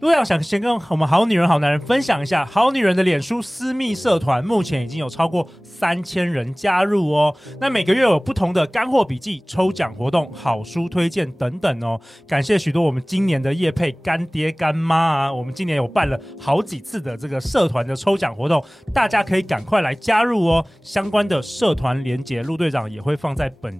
陆队长想先跟我们好女人、好男人分享一下，好女人的脸书私密社团目前已经有超过三千人加入哦。那每个月有不同的干货笔记、抽奖活动、好书推荐等等哦。感谢许多我们今年的叶配干爹干妈啊，我们今年有办了好几次的这个社团的抽奖活动，大家可以赶快来加入哦。相关的社团连结，陆队长也会放在本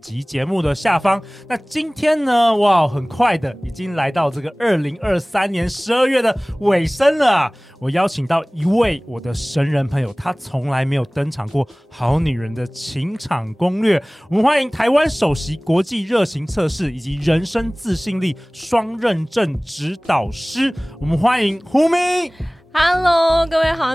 集节目的下方。那今天呢，哇，很快的已经来到这个二零二三年十二月的尾声了！我邀请到一位我的神人朋友，他从来没有登场过《好女人的情场攻略》。我们欢迎台湾首席国际热情测试以及人生自信力双认证指导师，我们欢迎胡明。Hello，各位好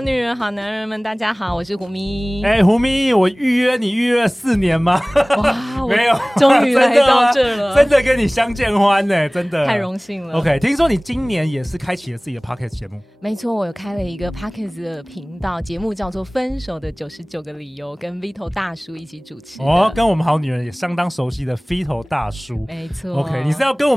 女人、好男人们，大家好，我是胡咪。哎、欸，胡咪，我预约你预约四年吗？哇，没有，终于来到这了，真的跟你相见欢呢，真的太荣幸了。OK，听说你今年也是开启了自己的 Podcast 节目？没错，我有开了一个 Podcast 的频道，节目叫做《分手的九十九个理由》，跟 Vito 大叔一起主持。哦，跟我们好女人也相当熟悉的 Vito 大叔。没错。OK，你是要跟我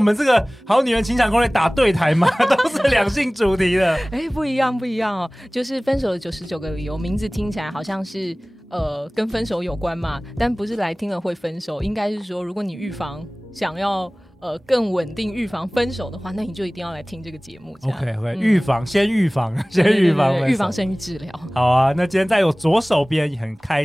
们这个好女人情场攻略打对台吗？都是两性主题的。哎、欸，不一样。不一样哦，就是分手的九十九个理由，名字听起来好像是呃跟分手有关嘛，但不是来听了会分手，应该是说如果你预防想要呃更稳定预防分手的话，那你就一定要来听这个节目。OK OK，预、嗯、防先预防，先预防，预防胜于治疗。好啊，那今天在我左手边也很开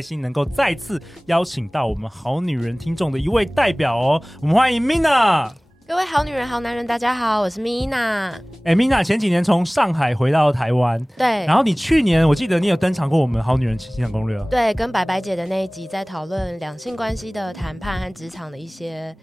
心能够再次邀请到我们好女人听众的一位代表哦，我们欢迎 Mina。各位好女人、好男人，大家好，我是 Mina。哎，Mina 前几年从上海回到台湾，对。然后你去年我记得你有登场过我们《好女人情场攻略》，对，跟白白姐的那一集在讨论两性关系的谈判和职场的一些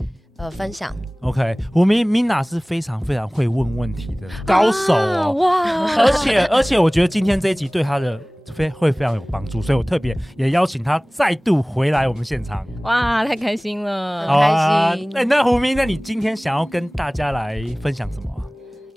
呃分享。OK，我们 Mina 是非常非常会问问题的高手哦，哇！而且而且我觉得今天这一集对他的。非会非常有帮助，所以我特别也邀请他再度回来我们现场。哇，太开心了，好啊、开心！那那胡明，那你今天想要跟大家来分享什么？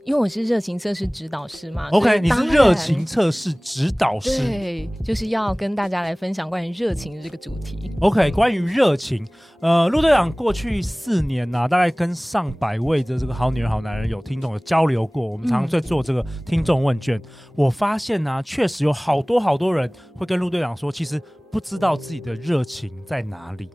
因为我是热情测试指导师嘛，OK，你是热情测试指导师，对，就是要跟大家来分享关于热情的这个主题。OK，关于热情，呃，陆队长过去四年呐、啊，大概跟上百位的这个好女人、好男人有听众有交流过，我们常常在做这个听众问卷，嗯、我发现呢、啊，确实有好多好多人会跟陆队长说，其实不知道自己的热情在哪里，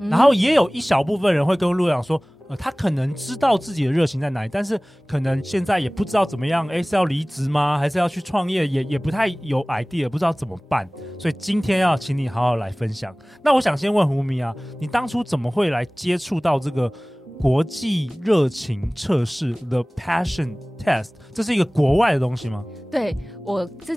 嗯、然后也有一小部分人会跟陆队长说。呃，他可能知道自己的热情在哪里，但是可能现在也不知道怎么样。诶，是要离职吗？还是要去创业？也也不太有 idea，不知道怎么办。所以今天要请你好好来分享。那我想先问胡明啊，你当初怎么会来接触到这个国际热情测试 The Passion Test？这是一个国外的东西吗？对。我自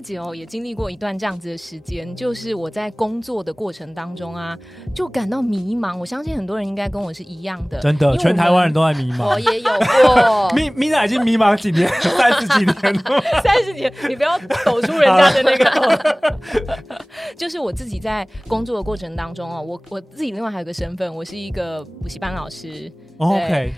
己哦，也经历过一段这样子的时间，就是我在工作的过程当中啊，就感到迷茫。我相信很多人应该跟我是一样的，真的，全台湾人都在迷茫。我也有过，咪咪娜已经迷茫几年，三十几年了，三十年，你不要抖出人家的那个。就是我自己在工作的过程当中哦，我我自己另外还有个身份，我是一个补习班老师。OK，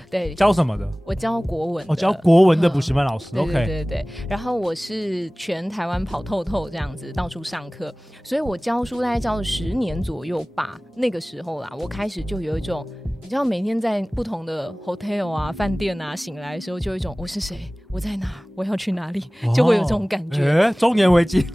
对，教什么的？我教国文。我教国文的补习班老师。OK，对对对。然后我是全台湾跑透透这样子，到处上课。所以我教书大概教了十年左右吧。那个时候啦，我开始就有一种。你知道每天在不同的 hotel 啊、饭店啊醒来的时候，就有一种我是谁，我在哪，我要去哪里，就会有这种感觉。中年危机，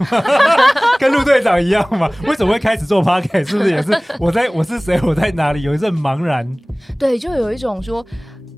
跟陆队长一样嘛？为什么会开始做 podcast？是不是也是我在我是谁，我在哪里，有一阵茫然？对，就有一种说，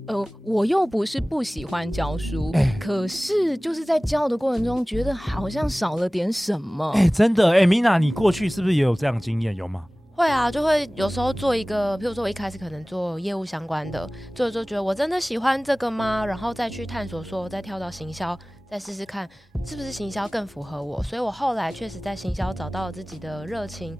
呃，我又不是不喜欢教书，欸、可是就是在教的过程中，觉得好像少了点什么。哎、欸，真的，哎、欸，Mina，你过去是不是也有这样经验？有吗？会啊，就会有时候做一个，譬如说我一开始可能做业务相关的，做着做着觉得我真的喜欢这个吗？然后再去探索，说再跳到行销，再试试看是不是行销更符合我。所以我后来确实在行销找到了自己的热情。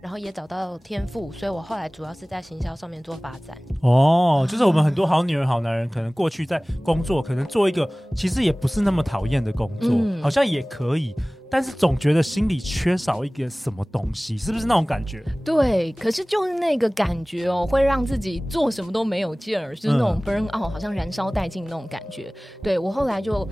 然后也找到天赋，所以我后来主要是在行销上面做发展。哦，就是我们很多好女人、好男人，可能过去在工作，可能做一个其实也不是那么讨厌的工作，嗯、好像也可以。但是总觉得心里缺少一点什么东西，是不是那种感觉？对，可是就是那个感觉哦，会让自己做什么都没有劲儿，就是那种 burn out，好像燃烧殆尽那种感觉。对，我后来就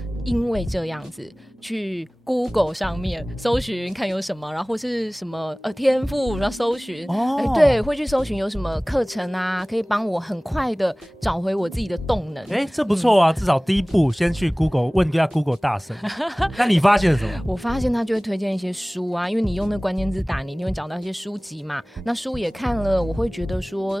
因为这样子。去 Google 上面搜寻看有什么，然后是什么呃天赋，然后搜寻，哎、oh. 欸、对，会去搜寻有什么课程啊，可以帮我很快的找回我自己的动能。哎、欸，这不错啊，嗯、至少第一步先去 Google 问一下 Google 大神。那你发现了什么？我发现他就会推荐一些书啊，因为你用那关键字打，你一定会找到一些书籍嘛。那书也看了，我会觉得说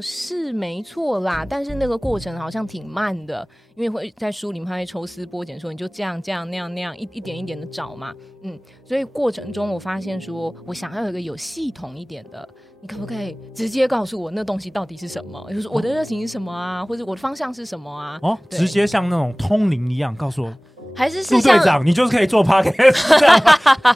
是没错啦，但是那个过程好像挺慢的。因为会在书里面，他会抽丝剥茧，说你就这样这样那样那样一一点一点的找嘛，嗯，所以过程中我发现说，我想要有一个有系统一点的，你可不可以直接告诉我那东西到底是什么？就是我的热情是什么啊，或者我的方向是什么啊？哦，直接像那种通灵一样告诉我，还是是陆队长，你就是可以做 podcast 这样，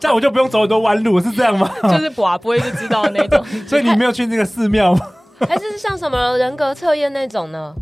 这样我就不用走很多弯路，是这样吗？就是寡不会就知道的那种，所以你没有去那个寺庙吗？还是像什么人格测验那种呢？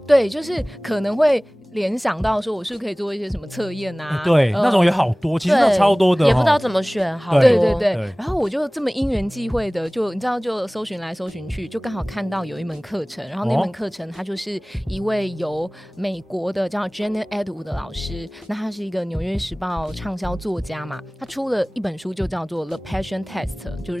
对，就是可能会。联想到说，我是不是可以做一些什么测验啊？对，那种也好多，其实都超多的，也不知道怎么选。好，对对对。然后我就这么因缘际会的，就你知道，就搜寻来搜寻去，就刚好看到有一门课程。然后那门课程，它就是一位由美国的叫 Jenna Edwards 的老师，那他是一个纽约时报畅销作家嘛，他出了一本书，就叫做 The Passion Test，就是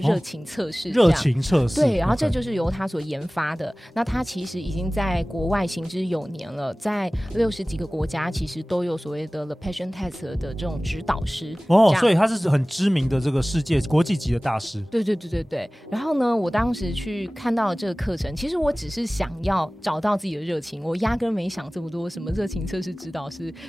热情测试。热情测试。对，然后这就是由他所研发的。那他其实已经在国外行之有年了，在六十。几个国家其实都有所谓的 The Passion Test 的这种指导师哦，所以他是很知名的这个世界国际级的大师。对对对对对。然后呢，我当时去看到了这个课程，其实我只是想要找到自己的热情，我压根没想这么多。什么热情测试指导师，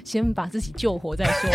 先把自己救活再说。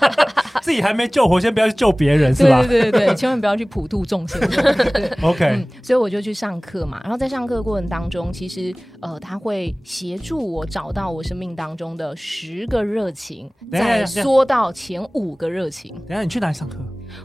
自己还没救活，先不要去救别人，是吧？对对对对，千万不要去普度众生。对 OK，嗯，所以我就去上课嘛。然后在上课的过程当中，其实呃，他会协助我找到我生命当中。中的十个热情，再缩到前五个热情。等下你去哪里上课？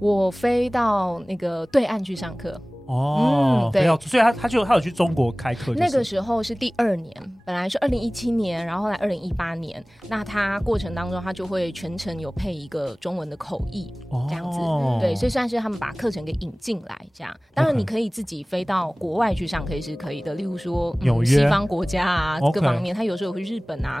我飞到那个对岸去上课。哦，嗯，对，所以他他就他有去中国开课。那个时候是第二年，本来是二零一七年，然后后来二零一八年。那他过程当中，他就会全程有配一个中文的口译，这样子。哦，对，所以算是他们把课程给引进来，这样。当然，你可以自己飞到国外去上课是可以的，例如说纽约、嗯、西方国家啊，各方面。他有时候会日本啊，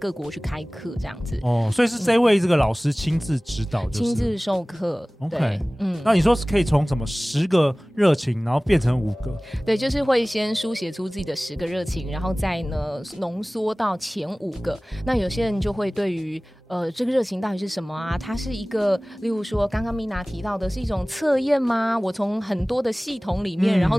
各国去开课这样子。哦，所以是这位这个老师亲自指导，亲自授课。OK，嗯，那你说是可以从什么十个热情，然后。变成五个，对，就是会先书写出自己的十个热情，然后再呢浓缩到前五个。那有些人就会对于。呃，这个热情到底是什么啊？它是一个，例如说，刚刚 Mina 提到的是一种测验吗？我从很多的系统里面，嗯、然后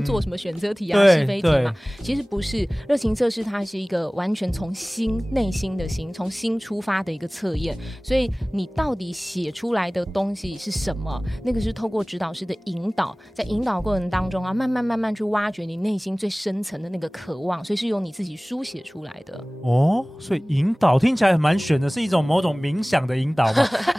做什么选择题啊、是非题嘛？其实不是，热情测试它是一个完全从心、内心的心，从心出发的一个测验。所以你到底写出来的东西是什么？那个是透过指导师的引导，在引导过程当中啊，慢慢慢慢去挖掘你内心最深层的那个渴望，所以是由你自己书写出来的。哦，所以引导听起来蛮玄的，是一种某种。冥想的引导吗？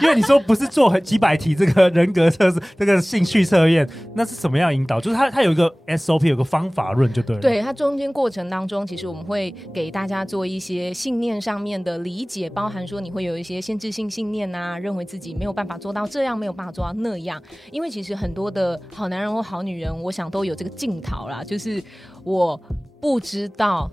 因为你说不是做很几百题这个人格测试，这个兴趣测验，那是什么样引导？就是它它有一个 SOP，有个方法论就对了。对，它中间过程当中，其实我们会给大家做一些信念上面的理解，包含说你会有一些限制性信念啊，认为自己没有办法做到这样，没有办法做到那样。因为其实很多的好男人或好女人，我想都有这个镜头啦，就是我不知道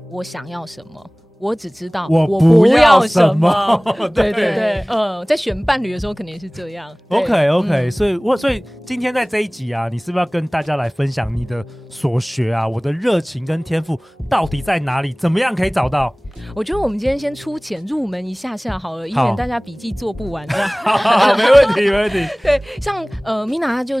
我想要什么。我只知道我不要什么，对 对对，呃，在选伴侣的时候肯定是这样。OK OK，嗯，所以我所以今天在这一集啊，你是不是要跟大家来分享你的所学啊？我的热情跟天赋到底在哪里？怎么样可以找到？我觉得我们今天先粗浅入门一下下好了，以免大家笔记做不完这样。好，好，好，没问题，没问题。对，像呃，Mina 她就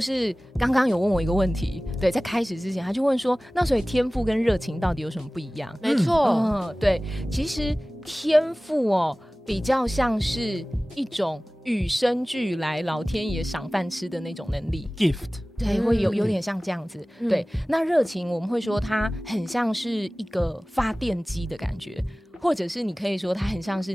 是刚刚有问我一个问题，对，在开始之前，她就问说，那所以天赋跟热情到底有什么不一样？没错，嗯，对，其实天赋哦，比较像是一种与生俱来、老天爷赏饭吃的那种能力，gift。对，会有有点像这样子。嗯、对，那热情我们会说它很像是一个发电机的感觉。或者是你可以说它很像是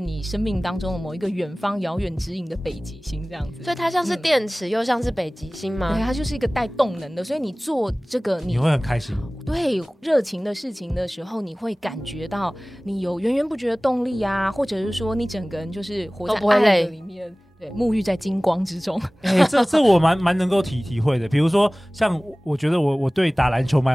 你生命当中的某一个远方遥远指引的北极星这样子。所以它像是电池，嗯、又像是北极星吗？对，它就是一个带动能的。所以你做这个你，你会很开心。对，热情的事情的时候，你会感觉到你有源源不绝的动力啊，或者是说你整个人就是活在爱的里面。对，沐浴在金光之中。哎、欸，这这我蛮蛮能够体体会的。比如说，像我觉得我我对打篮球蛮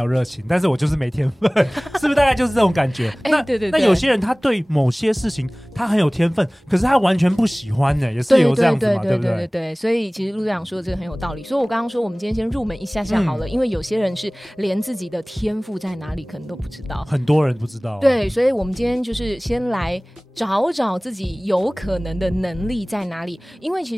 有热情，但是我就是没天分，是不是大概就是这种感觉？哎、那对对对。那有些人他对某些事情他很有天分，可是他完全不喜欢呢，也是有这样子嘛，对不对？对对对，对，对，所以其实陆队长说的这个很有道理。所以我刚刚说，我们今天先入门一下下好了，嗯、因为有些人是连自己的天赋在哪里可能都不知道，很多人不知道、啊。对，所以我们今天就是先来找找自己有可能的能力在哪里，因为其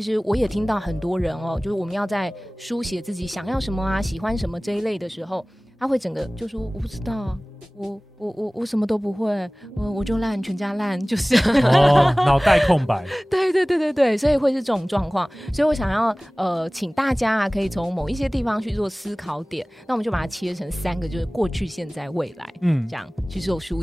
实我。也听到很多人哦，就是我们要在书写自己想要什么啊、喜欢什么这一类的时候，他会整个就说我不知道啊，我我我我什么都不会，我我就烂，全家烂，就是哦，脑袋空白。对对对对对，所以会是这种状况。所以我想要呃，请大家啊，可以从某一些地方去做思考点，那我们就把它切成三个，就是过去、现在、未来，嗯，这样去做书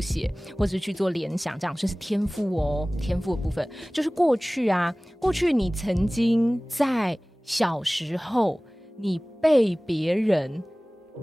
写，或者去做联想，这样这是天赋哦，天赋的部分就是过去啊，过去你曾经在小时候，你被别人。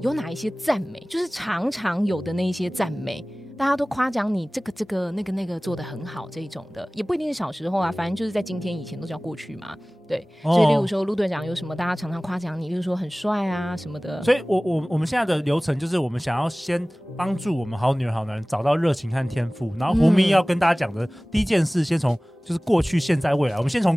有哪一些赞美，就是常常有的那一些赞美，大家都夸奖你这个这个那个那个做的很好这一种的，也不一定是小时候啊，反正就是在今天以前都叫过去嘛，对。哦、所以，例如说陆队长有什么，大家常常夸奖你，例如说很帅啊什么的。所以我我我们现在的流程就是，我们想要先帮助我们好女人好男人找到热情和天赋，然后胡明要跟大家讲的第一件事，先从就是过去、现在、未来。我们先从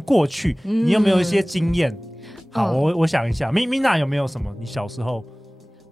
过去，你有没有一些经验？嗯、好，哦、我我想一下，咪咪娜有没有什么？你小时候？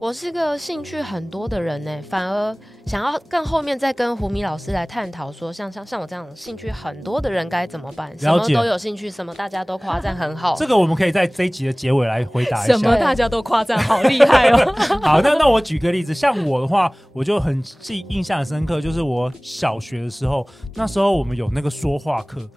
我是个兴趣很多的人呢，反而想要更后面再跟胡米老师来探讨说，像像像我这样兴趣很多的人该怎么办？什么都有兴趣，什么大家都夸赞很好。这个我们可以在这一集的结尾来回答一下。什么大家都夸赞，好厉害哦！好，那那我举个例子，像我的话，我就很记印象很深刻，就是我小学的时候，那时候我们有那个说话课。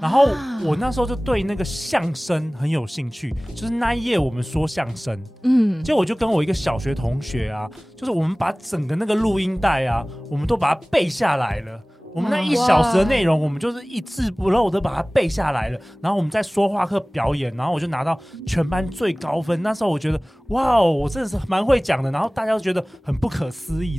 然后我那时候就对那个相声很有兴趣，就是那一页我们说相声，嗯，结果我就跟我一个小学同学啊，就是我们把整个那个录音带啊，我们都把它背下来了。我们那一小时的内容，我们就是一字不漏的把它背下来了。然后我们在说话课表演，然后我就拿到全班最高分。那时候我觉得，哇哦，我真的是蛮会讲的。然后大家都觉得很不可思议，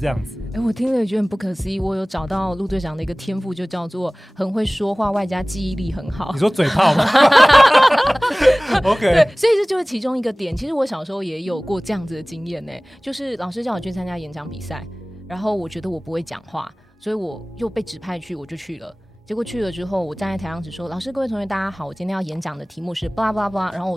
这样子。哎，我听了也觉得很不可思议。我有找到陆队长的一个天赋，就叫做很会说话，外加记忆力很好。你说嘴炮吗？OK。对，所以这就是其中一个点。其实我小时候也有过这样子的经验呢，就是老师叫我去参加演讲比赛，然后我觉得我不会讲话。所以我又被指派去，我就去了。结果去了之后，我站在台上只说：“老师，各位同学，大家好，我今天要演讲的题目是巴拉巴拉巴拉。”然后我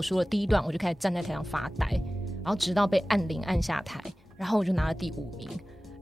说了第一段，我就开始站在台上发呆，然后直到被按铃按下台，然后我就拿了第五名。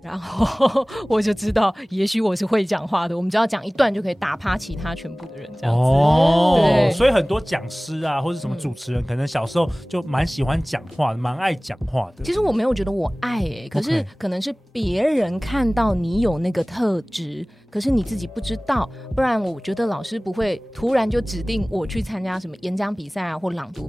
然后 我就知道，也许我是会讲话的。我们只要讲一段就可以打趴其他全部的人，这样子。哦，对，所以很多讲师啊，或者什么主持人，嗯、可能小时候就蛮喜欢讲话，蛮爱讲话的。其实我没有觉得我爱、欸，可是可能是别人看到你有那个特质。可是你自己不知道，不然我觉得老师不会突然就指定我去参加什么演讲比赛啊，或朗读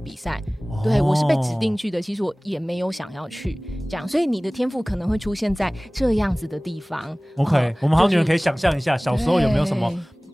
比赛。哦、对，我是被指定去的，其实我也没有想要去这样。所以你的天赋可能会出现在这样子的地方。OK，、呃、我们好女人可以想象一下，小时候有没有什么？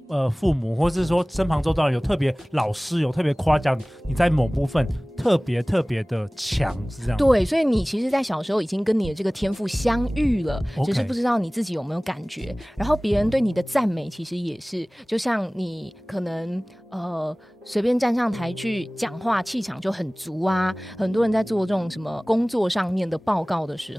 呃，父母或者是说身旁周遭有特别老师有特别夸奖你，你在某部分特别特别的强，是这样。对，所以你其实，在小时候已经跟你的这个天赋相遇了.只是不知道你自己有没有感觉。然后别人对你的赞美，其实也是，就像你可能呃。随便站上台去讲话，气场就很足啊！很多人在做这种什么工作上面的报告的时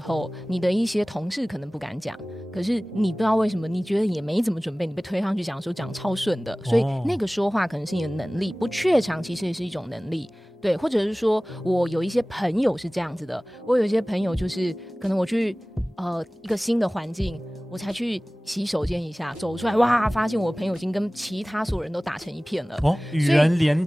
候，你的一些同事可能不敢讲，可是你不知道为什么，你觉得也没怎么准备，你被推上去讲的时候讲超顺的，所以那个说话可能是你的能力，不怯场其实也是一种能力，对，或者是说我有一些朋友是这样子的，我有一些朋友就是可能我去呃一个新的环境。我才去洗手间一下，走出来哇，发现我朋友已经跟其他所有人都打成一片了。哦，与人连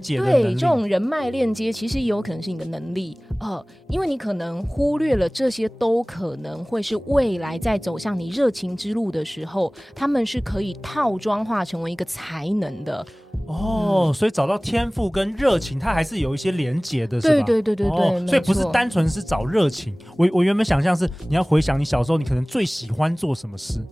接。对，这种人脉链接其实也有可能是你的能力，呃，因为你可能忽略了这些，都可能会是未来在走向你热情之路的时候，他们是可以套装化成为一个才能的。哦，所以找到天赋跟热情，它还是有一些连结的，是吧？对对对对对，哦、所以不是单纯是找热情。我我原本想象是你要回想你小时候，你可能最喜欢做什么事。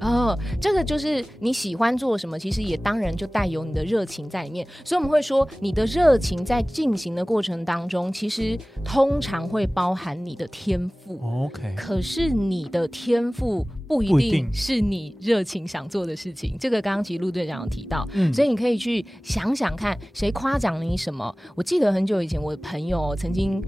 哦，这个就是你喜欢做什么，其实也当然就带有你的热情在里面。所以我们会说，你的热情在进行的过程当中，其实通常会包含你的天赋。OK，可是你的天赋不一定是你热情想做的事情。这个刚刚其实陆队长有提到，嗯，所以你可以去想想看，谁夸奖你什么。我记得很久以前，我的朋友曾经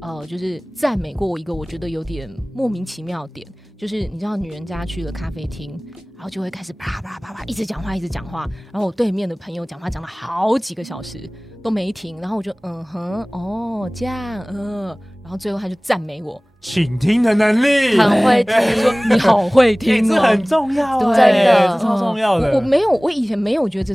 呃，就是赞美过我一个我觉得有点莫名其妙的点，就是你知道，女人家去了咖啡厅。然后就会开始啪啪啪啪一直讲话，一直讲话。然后我对面的朋友讲话讲了好几个小时都没停。然后我就嗯哼哦这样嗯、呃，然后最后他就赞美我。倾听的能力很会听，你好会听，这很重要，对，真的超重要的。我没有，我以前没有觉得这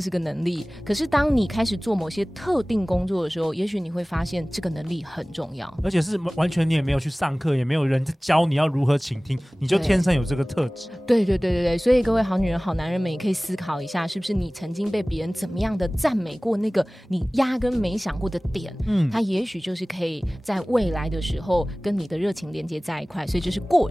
是个能力。可是当你开始做某些特定工作的时候，也许你会发现这个能力很重要。而且是完全你也没有去上课，也没有人教你要如何倾听，你就天生有这个特质。对对对对对，所以各位好女人、好男人们也可以思考一下，是不是你曾经被别人怎么样的赞美过？那个你压根没想过的点，嗯，他也许就是可以在未来的时候跟你的热情连接在一块。所以。就是过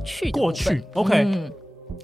去的过去，OK。嗯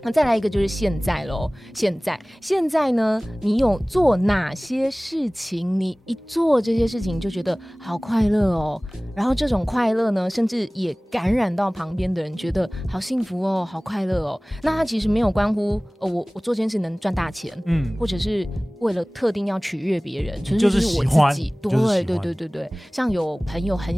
那再来一个就是现在喽，现在现在呢，你有做哪些事情？你一做这些事情就觉得好快乐哦，然后这种快乐呢，甚至也感染到旁边的人，觉得好幸福哦，好快乐哦。那它其实没有关乎哦，我我做这件事能赚大钱，嗯，或者是为了特定要取悦别人，纯粹就是我自己。对对对对对，像有朋友很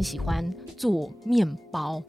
喜欢做面包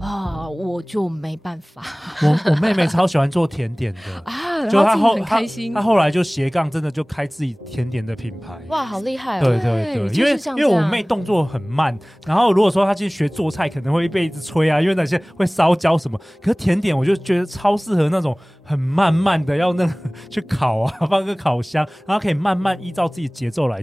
啊，我就没办法。我我妹妹超喜欢。做甜点的 啊，就她后开心他，他后来就斜杠，真的就开自己甜点的品牌。哇，好厉害哦！对对对，因为因为我妹动作很慢，然后如果说她去学做菜，可能会被一直催啊，因为那些会烧焦什么。可是甜点，我就觉得超适合那种很慢慢的要那个 去烤啊，放个烤箱，然后可以慢慢依照自己节奏来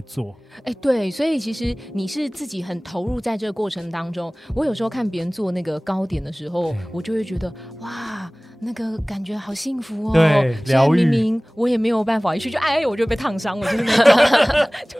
做。哎，对，所以其实你是自己很投入在这个过程当中。我有时候看别人做那个糕点的时候，我就会觉得哇。那个感觉好幸福哦！对，疗愈。明明我也没有办法，一去就哎，我就被烫伤了，就是那种，就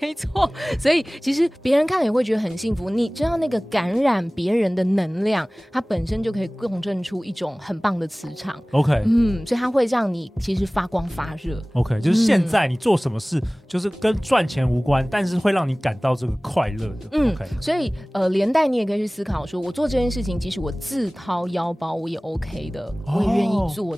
没错。所以其实别人看了也会觉得很幸福。你知道那个感染别人的能量，它本身就可以共振出一种很棒的磁场。OK，嗯，所以它会让你其实发光发热。OK，就是现在你做什么事，嗯、就是跟赚钱无关，但是会让你感到这个快乐的。嗯，OK。所以呃，连带你也可以去思考说，我做这件事情，即使我自掏腰包，我也 OK 的。我也愿意做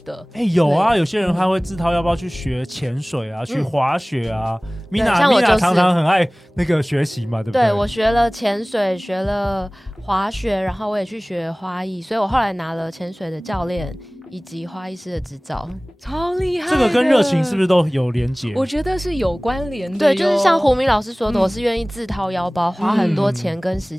的，哎、欸，有啊，有些人他会自掏腰包去学潜水啊，嗯、去滑雪啊。米娜，米娜常常很爱那个学习嘛，对不对？对，我学了潜水，学了滑雪，然后我也去学花艺，所以我后来拿了潜水的教练。以及花艺师的执照，超厉害！这个跟热情是不是都有连结？我觉得是有关联的。对，就是像胡明老师说的，嗯、我是愿意自掏腰包，花很多钱跟时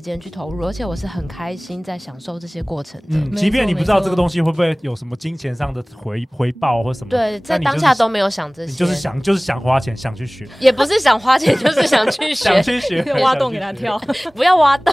间去投入，嗯、而且我是很开心在享受这些过程的。嗯，即便你不知道这个东西会不会有什么金钱上的回回报或什么，对，在当下都没有想这些，你就是想就是想花钱，想去学，也不是想花钱，就是想去学，想去学，挖洞给他跳，不要挖洞。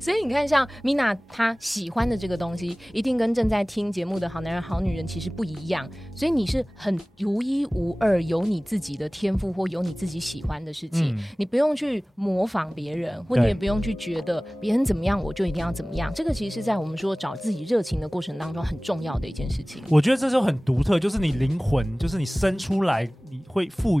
所以你看，像米娜她喜欢的这个东西，一定跟正在听节目的好男人、好女。女人其实不一样，所以你是很独一无二，有你自己的天赋或有你自己喜欢的事情，嗯、你不用去模仿别人，或你也不用去觉得别人怎么样，我就一定要怎么样。这个其实是在我们说找自己热情的过程当中很重要的一件事情。我觉得这就很独特，就是你灵魂，就是你生出来，你会赋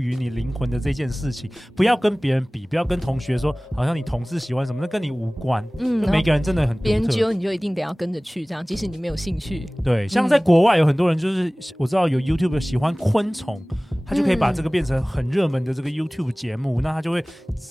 予你灵魂的这件事情，不要跟别人比，不要跟同学说，好像你同事喜欢什么，那跟你无关。嗯，每个人真的很独特，别人揪你就一定得要跟着去，这样，即使你没有兴趣。对，像在国外。有很多人就是我知道有 YouTube 喜欢昆虫，他就可以把这个变成很热门的这个 YouTube 节目，嗯、那他就会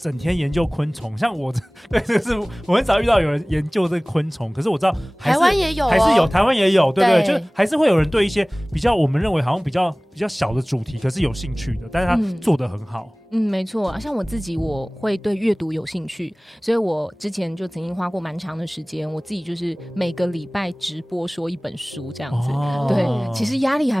整天研究昆虫。像我，对，这是我很少遇到有人研究这个昆虫，可是我知道台湾也有，还是有台湾也有，对对，对，就是还是会有人对一些比较我们认为好像比较比较小的主题，可是有兴趣的，但是他做的很好。嗯嗯，没错，像我自己，我会对阅读有兴趣，所以我之前就曾经花过蛮长的时间，我自己就是每个礼拜直播说一本书这样子。哦、对，其实压力还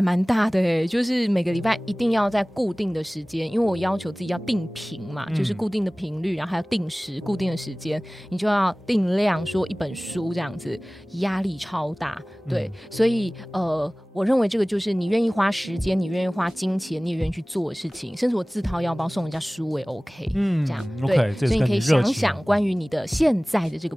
蛮大的诶，就是每个礼拜一定要在固定的时间，因为我要求自己要定频嘛，就是固定的频率，然后还要定时、固定的时间，你就要定量说一本书这样子，压力超大。对，嗯、所以呃。我认为这个就是你愿意花时间，你愿意花金钱，你也愿意去做的事情。甚至我自掏腰包，送人家书也 OK，嗯，这样 OK，对，这所以你可以想想关于你的现在的这个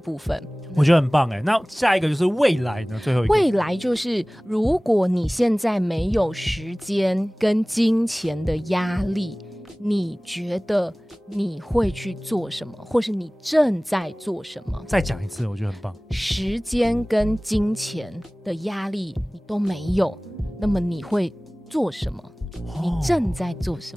部分，我觉得很棒哎。那下一个就是未来呢？最后一个未来就是如果你现在没有时间跟金钱的压力。你觉得你会去做什么，或是你正在做什么？再讲一次，我觉得很棒。时间跟金钱的压力你都没有，那么你会做什么？哦、你正在做什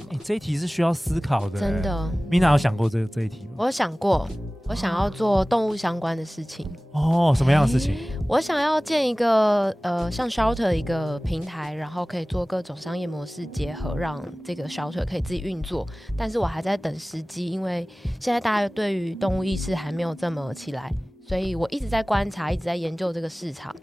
么？你这一题是需要思考的，真的。Mina 有想过这个这一题吗？我有想过。我想要做动物相关的事情哦，什么样的事情？我想要建一个呃，像 shelter 一个平台，然后可以做各种商业模式结合，让这个 shelter 可以自己运作。但是我还在等时机，因为现在大家对于动物意识还没有这么起来，所以我一直在观察，一直在研究这个市场。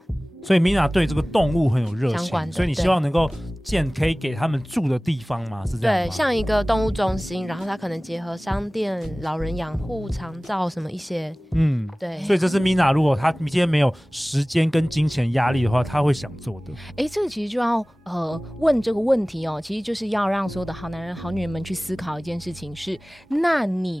所以 Mina 对这个动物很有热情，所以你希望能够建可以给他们住的地方吗？是这样吗？对，像一个动物中心，然后它可能结合商店、老人养护、长照什么一些。嗯，对。所以这是 Mina，如果他今天没有时间跟金钱压力的话，他会想做的。哎，这个其实就要呃问这个问题哦，其实就是要让所有的好男人、好女人们去思考一件事情是：那你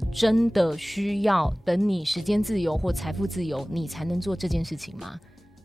真的需要等你时间自由或财富自由，你才能做这件事情吗？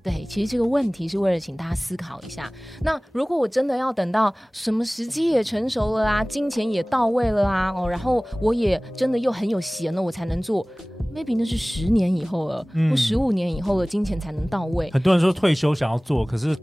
对，其实这个问题是为了请大家思考一下。那如果我真的要等到什么时机也成熟了啊，金钱也到位了啊，哦，然后我也真的又很有闲了，我才能做。maybe 那是十年以后了，嗯、或十五年以后的金钱才能到位。很多人说退休想要做，可是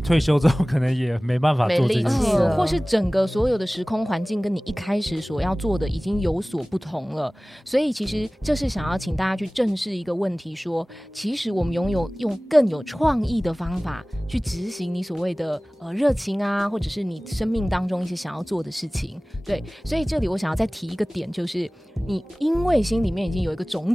你退休之后可能也没办法做这件事，呃，或是整个所有的时空环境跟你一开始所要做的已经有所不同了。所以其实这是想要请大家去正视一个问题说，说其实我们拥有用更有创意的方法去执行你所谓的呃热情啊，或者是你生命当中一些想要做的事情。对，所以这里我想要再提一个点，就是你因为心里面已经有一个种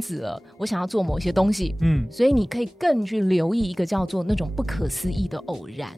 子了，我想要做某些东西，嗯，所以你可以更去留意一个叫做那种不可思议的偶然。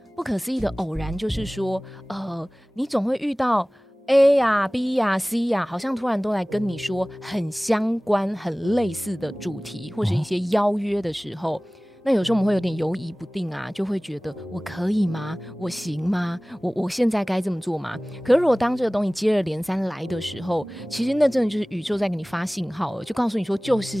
不可思议的偶然就是说，呃，你总会遇到 A 呀、B 呀、C 呀，好像突然都来跟你说很相关、很类似的主题或者一些邀约的时候。哦那有时候我们会有点犹疑不定啊，就会觉得我可以吗？我行吗？我我现在该这么做吗？可是如果当这个东西接二连三来的时候，其实那真的就是宇宙在给你发信号了，就告诉你说就是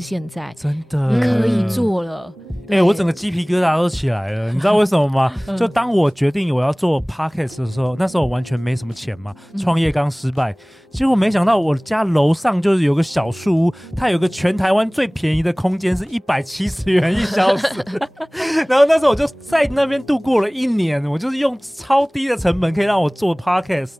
现在，真的你可以做了。哎、欸，我整个鸡皮疙瘩都起来了，你知道为什么吗？就当我决定我要做 podcast 的时候，那时候我完全没什么钱嘛，创业刚失败，结果没想到我家楼上就是有个小树屋，它有个全台湾最便宜的空间是一百七十元一小时。然后那时候我就在那边度过了一年，我就是用超低的成本可以让我做 podcast。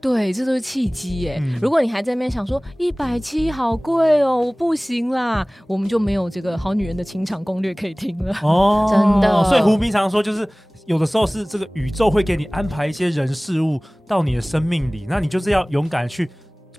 对，这都是契机耶。嗯、如果你还在那边想说一百七好贵哦，我不行啦，我们就没有这个好女人的情场攻略可以听了哦。真的，所以胡明常说，就是有的时候是这个宇宙会给你安排一些人事物到你的生命里，那你就是要勇敢去。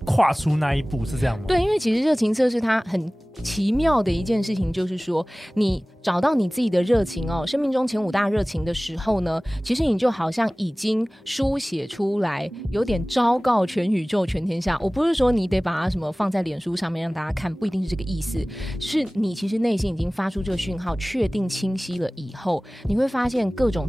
跨出那一步是这样吗？对，因为其实热情测试它很奇妙的一件事情，就是说你找到你自己的热情哦，生命中前五大热情的时候呢，其实你就好像已经书写出来，有点昭告全宇宙、全天下。我不是说你得把它什么放在脸书上面让大家看，不一定是这个意思，是你其实内心已经发出这个讯号，确定清晰了以后，你会发现各种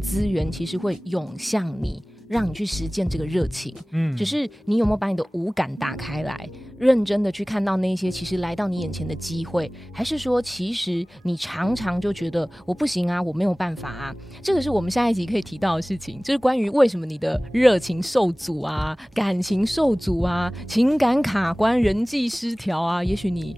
资源其实会涌向你。让你去实践这个热情，嗯，只是你有没有把你的五感打开来，认真的去看到那些其实来到你眼前的机会，还是说其实你常常就觉得我不行啊，我没有办法啊？这个是我们下一集可以提到的事情，就是关于为什么你的热情受阻啊，感情受阻啊，情感卡关，人际失调啊，也许你。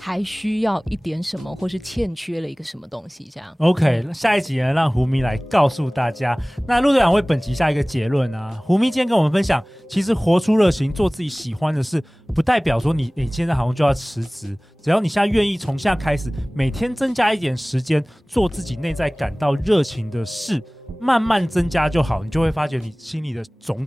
还需要一点什么，或是欠缺了一个什么东西？这样。OK，下一集呢，让胡咪来告诉大家。那陆队长为本集下一个结论啊。胡咪今天跟我们分享，其实活出热情，做自己喜欢的事，不代表说你你现在好像就要辞职。只要你现在愿意从现在开始，每天增加一点时间，做自己内在感到热情的事。慢慢增加就好，你就会发觉你心里的种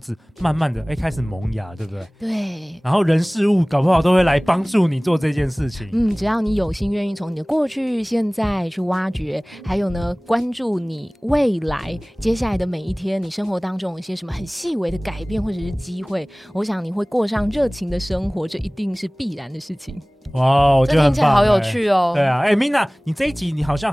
子慢慢的哎开始萌芽，对不对？对。然后人事物搞不好都会来帮助你做这件事情。嗯，只要你有心，愿意从你的过去、现在去挖掘，还有呢，关注你未来接下来的每一天，你生活当中有一些什么很细微的改变或者是机会，我想你会过上热情的生活，这一定是必然的事情。哇，我觉得很棒，听起来好有趣哦。对啊，哎，Mina，你这一集你好像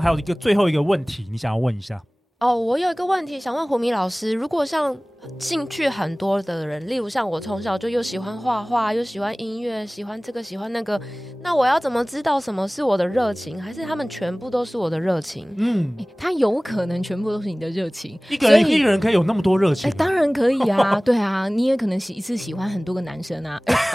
还有一个最后一个问题，你想要问一下。哦，我有一个问题想问胡明老师，如果像兴趣很多的人，例如像我从小就又喜欢画画，又喜欢音乐，喜欢这个喜欢那个，那我要怎么知道什么是我的热情，还是他们全部都是我的热情？嗯，他有可能全部都是你的热情。一个人一个人可以有那么多热情？哎，当然可以啊，对啊，你也可能喜一次喜欢很多个男生啊。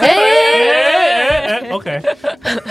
哎，OK。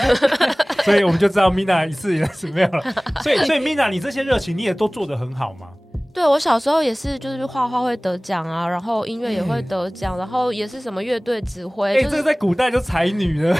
所以我们就知道 Mina 一次也是没有了。所以，所以 Mina，你这些热情你也都做得很好吗？对，我小时候也是，就是画画会得奖啊，然后音乐也会得奖，然后也是什么乐队指挥。哎，这个在古代就才女了。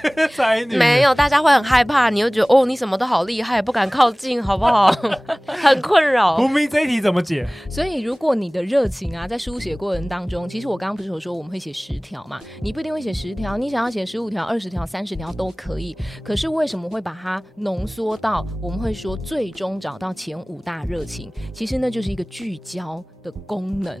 才女没有，大家会很害怕，你又觉得哦，你什么都好厉害，不敢靠近，好不好？很困扰。不明这一题怎么解？所以，如果你的热情啊，在书写过程当中，其实我刚刚不是有说我们会写十条嘛？你不一定会写十条，你想要写十五条、二十条、三十条都可以。可是为什么会把它浓缩到我们会说最终找到前五大热情？其实那就是一个聚焦的功能。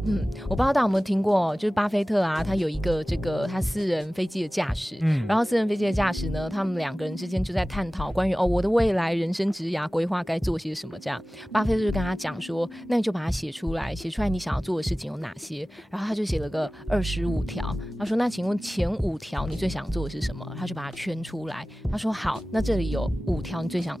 嗯，我不知道大家有没有听过，就是巴菲特啊，他有一个这个他私人飞机的驾驶，嗯，然后私人飞机的驾驶呢，他们两个人之间就在探讨关于哦，我的未来人生职涯规划该做些什么这样。巴菲特就跟他讲说，那你就把它写出来，写出来你想要做的事情有哪些。然后他就写了个二十五条，他说那请问前五条你最想做的是什么？他就把它圈出来。他说好，那这里有五条你最想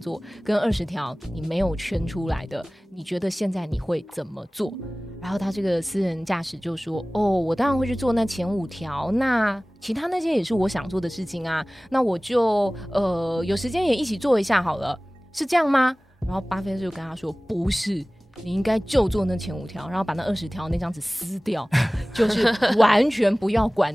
做，跟二十条你没有圈出来的，你觉得现在你会怎么做？然后他这个私人驾驶就说哦，我当然会去做那前五条，那。其他那些也是我想做的事情啊，那我就呃有时间也一起做一下好了，是这样吗？然后巴菲特就跟他说不是。你应该就做那前五条，然后把那二十条那张纸撕掉，就是完全不要管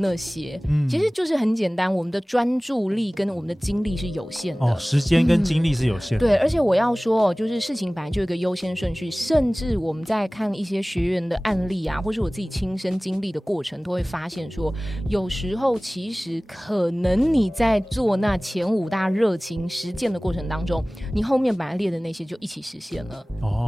那些。嗯，其实就是很简单，我们的专注力跟我们的精力是有限的，哦，时间跟精力是有限的。嗯。对，而且我要说，就是事情本来就有一个优先顺序，甚至我们在看一些学员的案例啊，或是我自己亲身经历的过程，都会发现说，有时候其实可能你在做那前五大热情实践的过程当中，你后面本来列的那些就一起实现了。哦。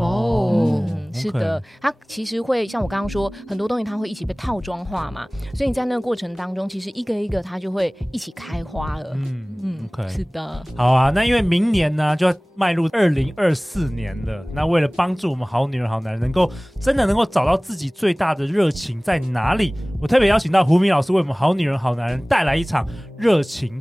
哦嗯，是的，它其实会像我刚刚说，很多东西它会一起被套装化嘛，所以你在那个过程当中，其实一个一个它就会一起开花了。嗯嗯，OK，是的。好啊，那因为明年呢就要迈入二零二四年了，那为了帮助我们好女人好男人能够真的能够找到自己最大的热情在哪里，我特别邀请到胡明老师为我们好女人好男人带来一场热情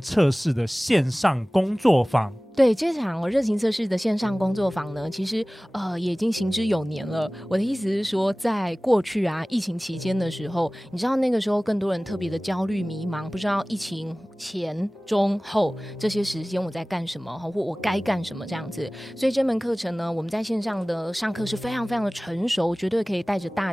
测试的线上工作坊。对，这场热情测试的线上工作坊呢，其实呃也已经行之有年了。我的意思是说，在过去啊疫情期间的时候，你知道那个时候更多人特别的焦虑迷茫，不知道疫情前、中、后这些时间我在干什么，或我该干什么这样子。所以这门课程呢，我们在线上的上课是非常非常的成熟，绝对可以带着大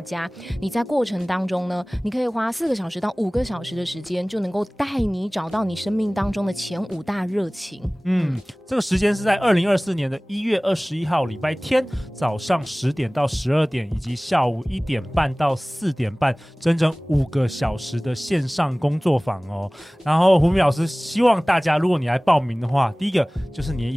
家。你在过程当中呢，你可以花四个小时到五个小时的时间，就能够带你找到你生命当中的前五大热情。嗯。这个时间是在二零二四年的一月二十一号礼拜天早上十点到十二点，以及下午一点半到四点半，整整五个小时的线上工作坊哦。然后胡明老师希望大家，如果你来报名的话，第一个就是你一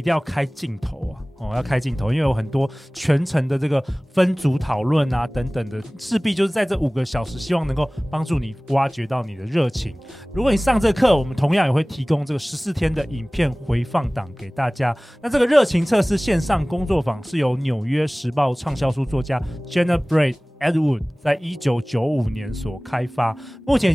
定要开镜头啊，我，要开镜头，因为有很多全程的这个分组讨论啊等等的，势必就是在这五个小时，希望能够帮助你挖掘到你的热情。如果你上这课，我们同样也会提供这个十四天的影片回放档给大家。那这个热情测试线上工作坊是由《纽约时报》畅销书作家 Jenna Braid Edwood 在一九九五年所开发，目前已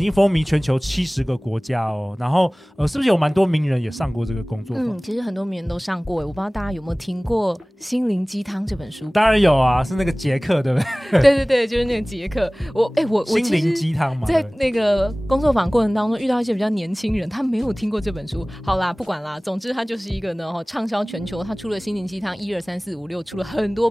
经风靡全球七十个国家哦。然后，呃，是不是有蛮多名人也上过这个工作坊？嗯，其实很多名人都上过，我不知道大家有没有听过《心灵鸡汤》这本书？当然有啊，是那个杰克，对不对？对对对，就是那个杰克。我哎、欸，我我心灵鸡汤嘛，在那个工作坊过程当中遇到一些比较年轻人，他没有听过这本书。好啦，不管啦，总之他就是一个呢，哈，畅销全球，他出了《心灵鸡汤》一二三四五六，出了很多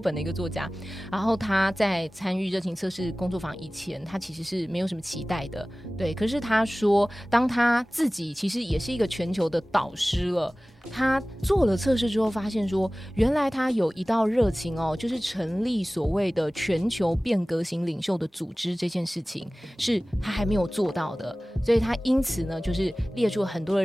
本的一个作家。然后他在参与热情测试工作坊以前，他其实是没有什么期待的，对。可是他说，当他自己其实也是一个全球的导师了。他做了测试之后，发现说，原来他有一道热情哦，就是成立所谓的全球变革型领袖的组织这件事情，是他还没有做到的。所以他因此呢，就是列出了很多的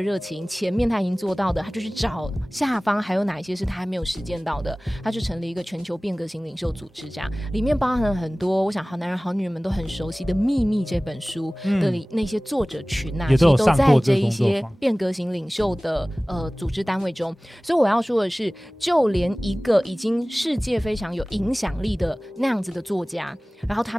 热情，前面他已经做到的，他就去找下方还有哪一些是他还没有实践到的，他就成立一个全球变革型领袖组织，这样里面包含了很多，我想好男人好女人们都很熟悉的《秘密》这本书的里那些作者群啊，其实都在这一些变革型领袖的呃组织。单位中。所以我要说的是，就连一个已经世界非常有影响力的那样子的作家，然后他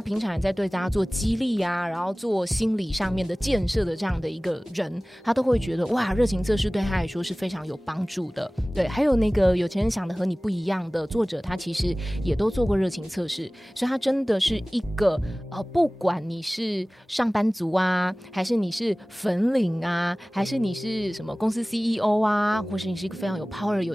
平常也在对大家做激励啊，然后做心理上面的建设的这样的一个人，他都会觉得哇，热情测试对他来说是非常有帮助的。对，还有那个有钱人想的和你不一样的作者，他其实也都做过热情测试，所以他真的是一个呃，不管你是上班族啊，还是你是粉领啊，还是你是什么公司 CEO 啊，是你是一个非常有 power、有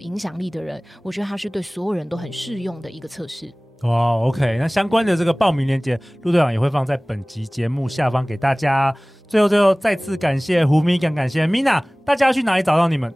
影响力的人，我觉得他是对所有人都很适用的一个测试。哦，OK，那相关的这个报名链接，陆队长也会放在本集节目下方给大家。最后，最后再次感谢胡咪，更感谢 Mina，大家要去哪里找到你们？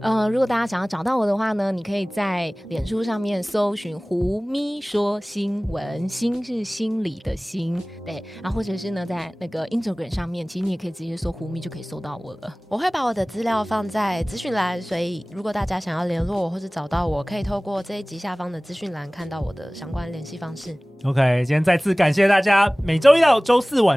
呃，如果大家想要找到我的话呢，你可以在脸书上面搜寻“胡咪说新闻”，心是心里的心，对，然后或者是呢，在那个 Instagram 上面，其实你也可以直接搜“胡咪”就可以搜到我了。我会把我的资料放在资讯栏，所以如果大家想要联络我或是找到我，可以透过这一集下方的资讯栏看到我的相关联系方式。OK，今天再次感谢大家。每周一到周四晚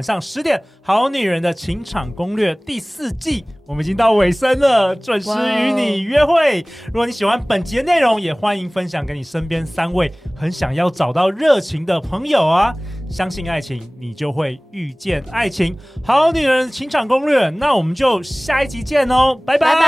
上十点，《好女人的情场攻略》第四季，我们已经到尾声了，准时与你约会。如果你喜欢本集的内容，也欢迎分享给你身边三位很想要找到热情的朋友啊！相信爱情，你就会遇见爱情。《好女人的情场攻略》，那我们就下一集见哦，拜拜拜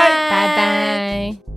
拜。